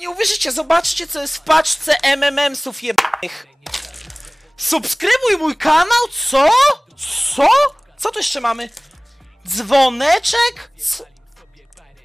Nie uwierzycie, zobaczcie co jest w paczce MMM-sów jebanych. Subskrybuj mój kanał, co? Co? Co tu jeszcze mamy? Dzwoneczek? Co?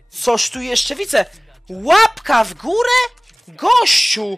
Coś tu jeszcze widzę. Łapka w górę? Gościu!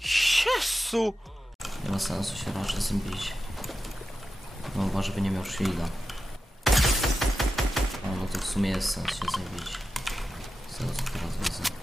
Jezu! Nie ma sensu się raczej z tym bić. No chyba, żeby nie miał shielda. O, no to w sumie jest sens się z bić. Z tego co teraz widzę.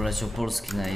Poleciał polski nade.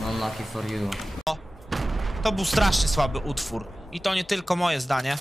No lucky for you. To był strasznie słaby utwór. I to nie tylko moje zdanie.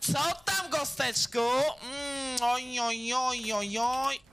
Co tam, gosteczku? Mm, oj, oj, oj, oj, oj.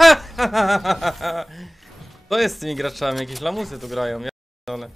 To jest z tymi graczami, jakieś lamusy tu grają, ja p***dolę.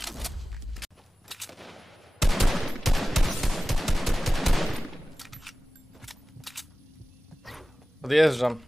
Odjeżdżam.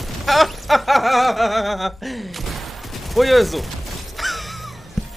O Jezu!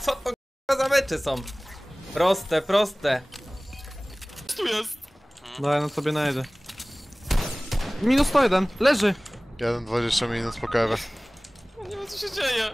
Co to k***a za mecze są? Proste, proste. Daj, no sobie najdę. Minus 101, leży. 1,20 minut po kawę. Nie wiem co się dzieje.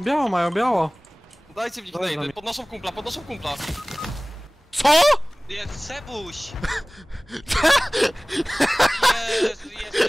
Biało mają, biało. Dajcie w nich Dobra, najdy. mi- Podnoszą kumpla, podnoszą kumpla. Co? Jest Sebuś! Jezu, Jezu.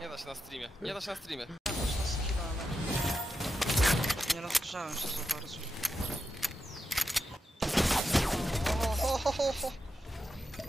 Nie da się na streamie, nie da się na streamie. Nie rozgrzałem się za bardzo.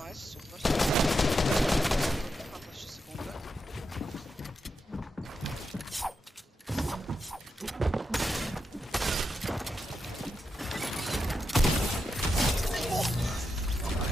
Nice, super. A to jeszcze sekundę.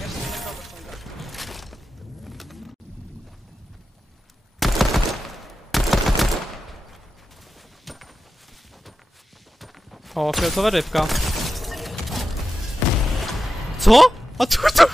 Jest innego wyciąga. O, fioletowa rybka. Co? A tu, tu...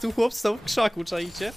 Tu chłop stał w krzaku, czaicie?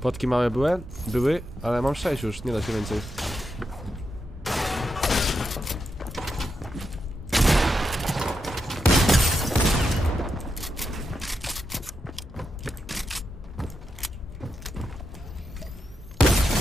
Potki małe były? Były, ale mam 6 już, nie da się więcej.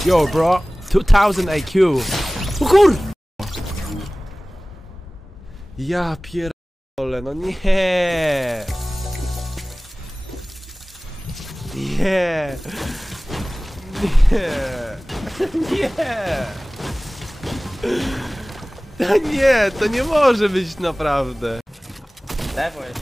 Yo, bro. 2000 IQ. O kur... Ja pierdolę, no nie. Nie. Nie. Nie. To nie, to nie może być naprawdę. Lewo jeszcze.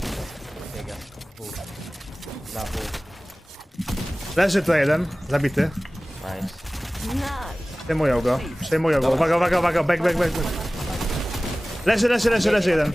Biega. W. Na W. Leży to jeden, zabity. Nice. Przejmują go, przejmują go. Uwaga, uwaga, uwaga, back, back, back. back. Leży, leży, leży, leży jeden.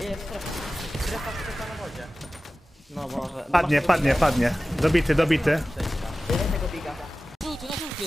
No może. Padnie, padnie, padnie. Dobity, dobity.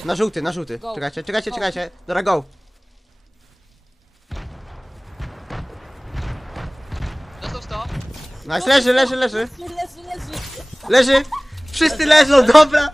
Na żółty, na żółty. Czekajcie, czekajcie, czekajcie. Dobra, go. Dostał 100. Nice, leży, leży, leży. Leży. Wszyscy leżą, dobra.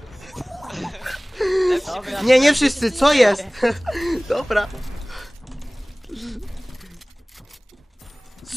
Nie, nie wszyscy, co jest? Dobra.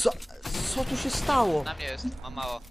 Co, co tu się stało? Na mnie jest, mam mało.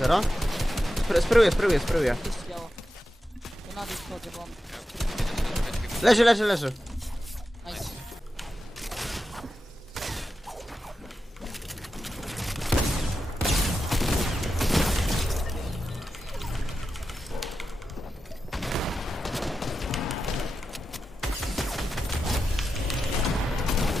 Zero? Spr- Spróbuję, spróbuję, spróbuję. Leży, leży, leży.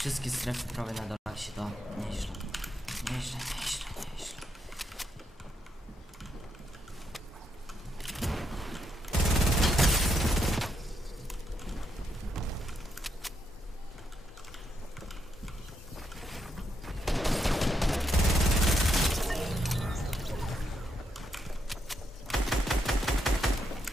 wszystkie strefy prawie na dole.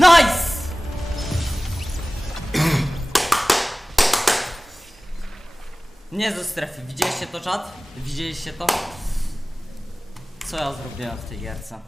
Nice! Nie ze strefy. Widzieliście to czat? Widzieliście to? Co ja zrobiłem w tej gierce?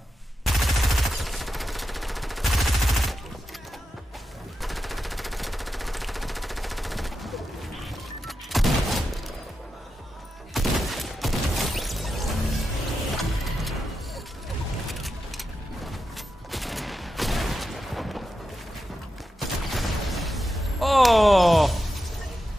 O!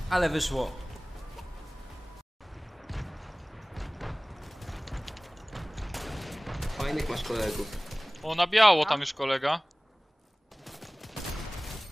Ale wyszło. Fajnych masz kolegów. O, na biało tam już kolega.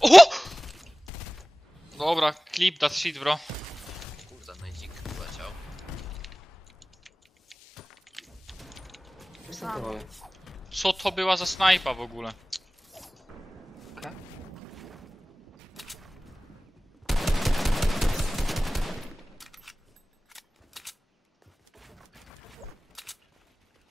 O! Dobra, clip that shit, bro. Kurde, najdzik leciał. Co to była za snajpa w ogóle?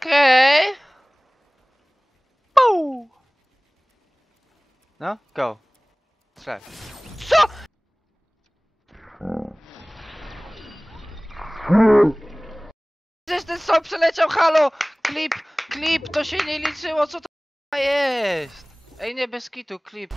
Okej. Okay. No, go. Strzel. Co? Przecież ten sam przeleciał, halo! Klip, klip, to się nie liczyło, co to jest? Ej, nie, bez kitu, klip.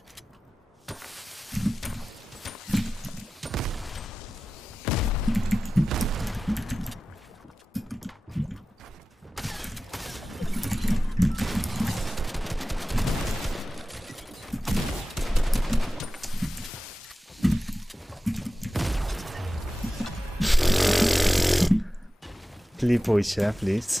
Klipujcie, please.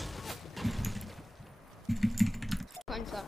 końca.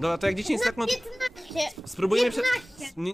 Dobra, to jak 10 sekund... 15! Spróbujemy prze... Nie...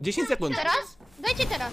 10 sekund. Teraz? Dajcie teraz.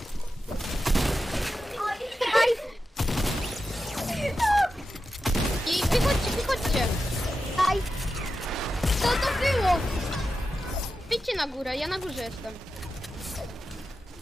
I wychodźcie, wychodźcie. Aj. Co to było? Wyjdźcie na górę, ja na górze jestem.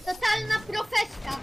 Totalna profeska.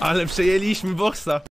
Ale przejęliśmy boksa.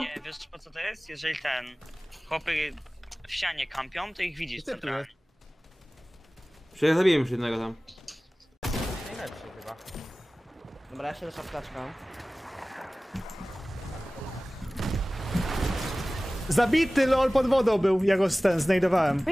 Nie, wiesz po co to jest? Jeżeli ten chłopy w ścianie kampią, to ich widzisz centralnie. Przecież zabiłem już jednego tam. Najlepszy chyba. Dobra, ja się do szapkaczka. Zabity lol pod wodą był, ja go ten znajdowałem.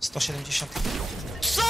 170. Co?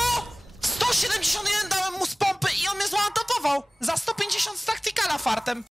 171 dałem mu z pompy i on mnie złamatował! Za 150 z taktykala fartem.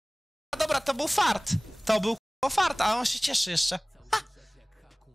A Dobra, to był fart. To był k***o fart, a on się cieszy jeszcze. Ha!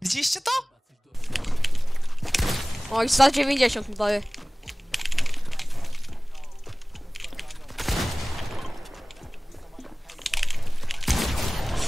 Widzieliście to? Oj, za 90 mu daję.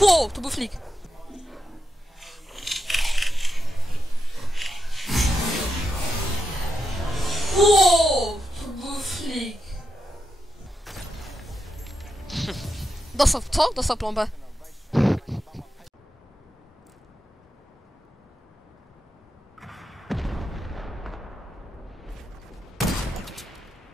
Wow, to był flik. Wow, Dostał, co? Dostał plombę.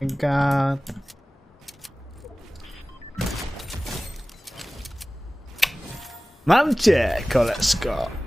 God. Mam cię, koleżko.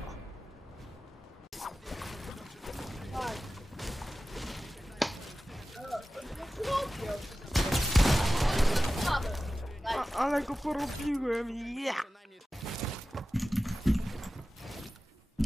ale go porobiłem!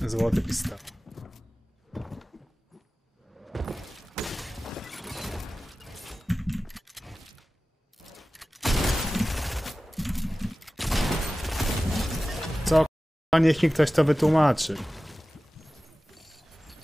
Złoty. Co niech mi ktoś to wytłumaczy.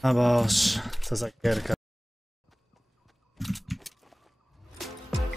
A boż, co za gierka.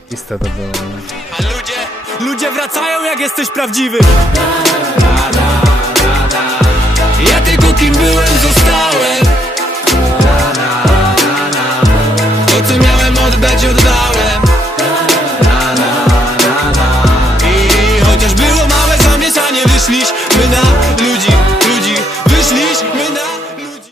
Pista to była. Ludzie wracają jak jesteś prawdziwy. Ja tylko kim byłem